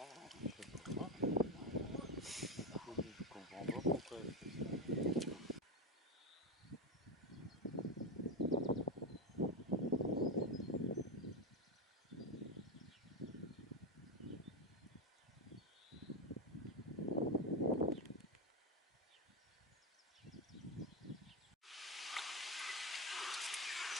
Je comprends pas pourquoi.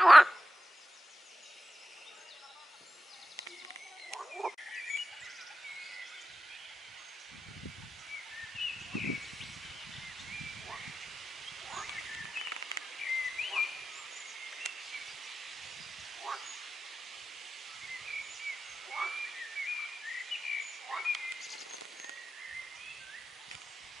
Ah!